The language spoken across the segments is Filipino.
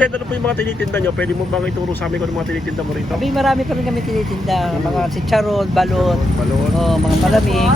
Ted, ano po yung mga tinitinda nyo? Pwede mo bang ituro sa amin kung ano mga tinitinda mo rito? Kami marami pa rin kami tinitinda. Mga chicharon, balot, Balon. oh, mga malamig,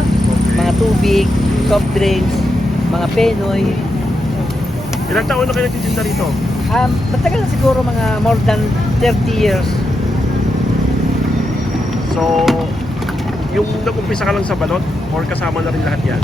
mga tubig, soft drinks, mga penoy. Ilang taon na kayo nagtitinda rito? Um, matagal na siguro mga more than 30 years. So, yung nag-umpisa ka lang sa balot or kasama na rin lahat yan?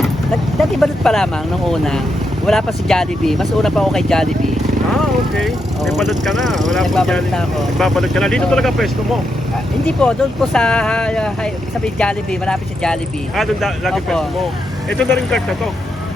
Dati balot pa lamang nung una. Wala pa si Jollibee. Mas una pa ako kay Jollibee. Ah, okay. May Oo. balot ka na. Wala pong Nagbabalot na ako. Nagbabalot ka na. Dito Oo. talaga pwesto mo. Ah, hindi po, doon po sa uh, sa may Jollibee, malapit sa Jollibee. Ah, doon da- lagi Opo. pwesto mo. Ito na rin cart na to.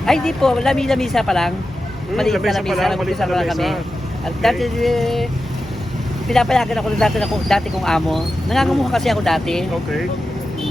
Ay, hindi po, lami-lamisa pa lang. Hmm, Maliit na pa lamisa, lang, lang, maliit na pa lamesa. kami. At dati, eh, pinapayagan ako ng dati, na, dati kong amo. Nangangamuha kasi ako dati. Okay.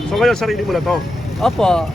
So ngayon, sarili mo na to. Opo.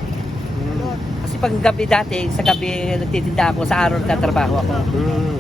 Kasi pag gabi dati, sa gabi nagtitinda ako, sa araw nagtatrabaho ako. Hmm.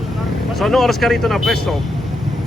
So anong oras ka rito na pwesto?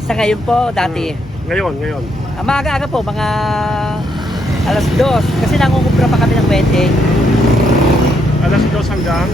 Sa ngayon po, dati, Hmm. Ngayon, ngayon. ah, maaga-aga po, mga alas dos. Kasi nangungumpra pa kami ng wedding. Alas 2 hanggang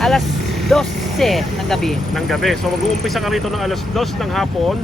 Alas 12 ng gabi. ng gabi. So mag-uumpisa ka rito ng alas 2 ng hapon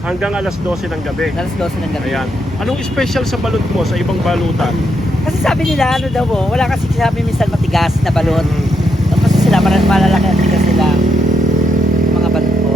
hanggang alas 12 ng gabi. Alas 12 ng gabi. Ayan. Anong special sa balot mo sa ibang balutan? Kasi sabi nila, ano daw po, wala kasi sabi minsan matigas na balot. Hmm. Kasi sila, mal- malalaki at tigas sila. Mga balot po.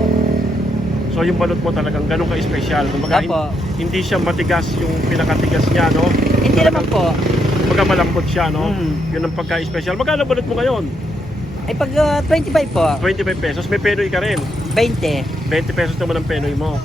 So yung balot mo talagang ganun ka-special. Kumbaga, Opo. hindi siya matigas yung pinakatigas niya, no? Hindi naman po. Kumbaga malambot siya, no? Mm. Yun ang pagka-special. Magkano balot mo ngayon? Ay pag ah, 25 po, 25 pesos. May penoy ka rin. 20. 20 pesos naman ang penoy mo.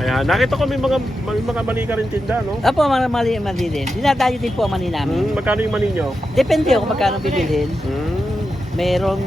Ayan. Nakita ko may mga, may mga mali ka rin tinda, no? Apo, mga mali, mali din. Dinadayo din po ang mani namin. Hmm, magkano yung mani nyo? Depende kung magkano bibilhin. Hmm. Merong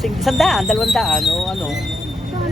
sing- sandaan, dalawang daan, o ano.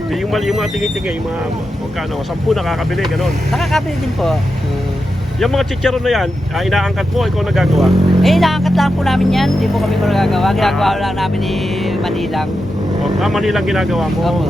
Yung, mali, yung mga tingi-tingi, yung mga magkano, 10 nakakabili, ganun. Nakakabili din po. Hmm. Yung mga chicharon na yan, ah, inaangkat mo, ikaw nagagawa. Eh, inaangkat lang po namin yan. Hindi po kami magagawa. Ginagawa lang namin ni Manilang. O, ah, mani lang ginagawa mo. Opo.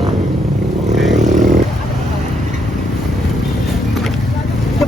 Okay.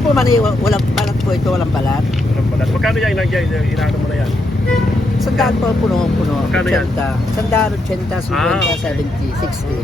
Po mani, walang balat po ito, walang balat. Walang balat. Magkano yan, ina, inaano mo na yan? Sandaan po, puno, puno. Magkano yan? 80. Sandaan, 80, 50, Ah, okay. 70, 60.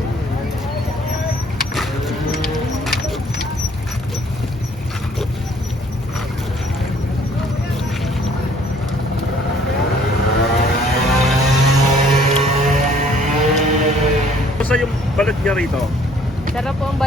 Basta yung balat niya rito.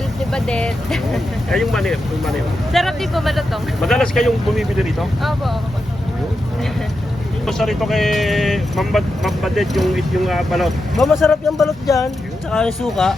Balat ni Badet. Eh, yung mani, yung mani. Sarap din po malatong. Madalas kayong bumibili rito? Opo, opo. Ito sa rito kay Mambad, Mambadet yung, yung uh, balot. Ba, masarap yung balot dyan. Tsaka yung suka.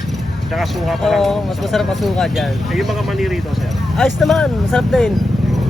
Tsaka suka pa lang. Oo, mas masarap ang suka dyan. Eh, yung mga mani rito, sir. Ayos naman, masarap din.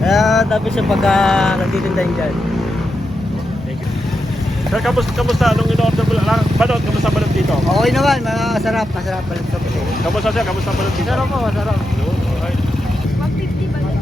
Kaya tapos siya pagka nagtitinda yun dyan. Thank you. Sir, kamusta, kamusta? Anong in-order mo? Ah, balot, kamusta balot dito? Okay naman, masarap, masarap balot sa balot. Kamusta sir? Kamusta balot dito? Masarap po, masarap. Yun, alright. 150 Badet.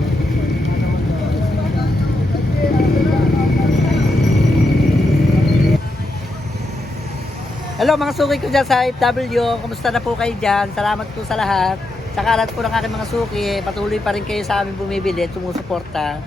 Hello mga suki ko dyan sa FW, kumusta na po kayo dyan? Salamat po sa lahat. Sa kalat po ng aking mga suki, patuloy pa rin kayo sa amin bumibili at sumusuporta.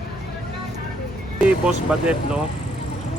Si Boss Badet, no?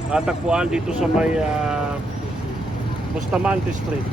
Tatagpuan dito sa may uh, Bustamante Street.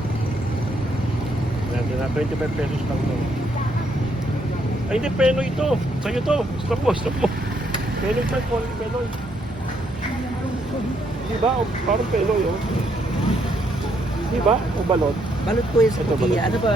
Ayan, na 25 pesos lang to. Ay, hindi, penoy ito. Sa'yo to. Stop mo, stop mo. Penoy pa, call penoy. Di ba? Parang penoy, oh. Di ba? O balot. Balot po yung sa Ito. Ano ba?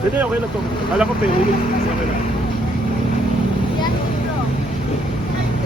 Hindi, okay na to. Alam ko penoy. Okay na.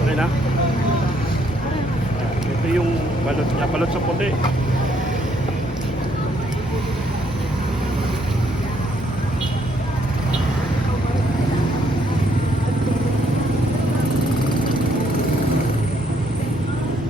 Okay na? Ito yung balot niya. Balot sa puti.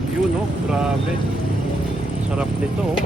Yun oh, grabe. Sarap nito oh.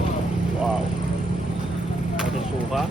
Wow. Ano suka?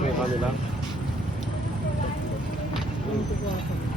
Suka nila. Mm.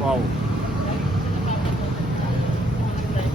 Wow.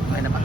Okay na pa.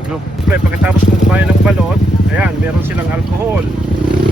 Ano? Pre, pagkatapos kong kumain ng balot, ayan, meron silang alcohol,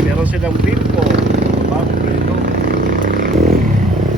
meron silang bimpo, bago preto.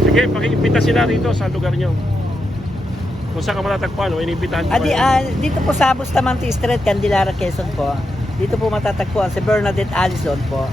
Sige, pakiimbita sila rito sa lugar nyo. Kung saan ka matatagpuan, o inibitahan ko Adi, ah, dito po sa Bustamante Street, Candelaria, Quezon po. Dito po matatagpuan si Bernadette Allison po.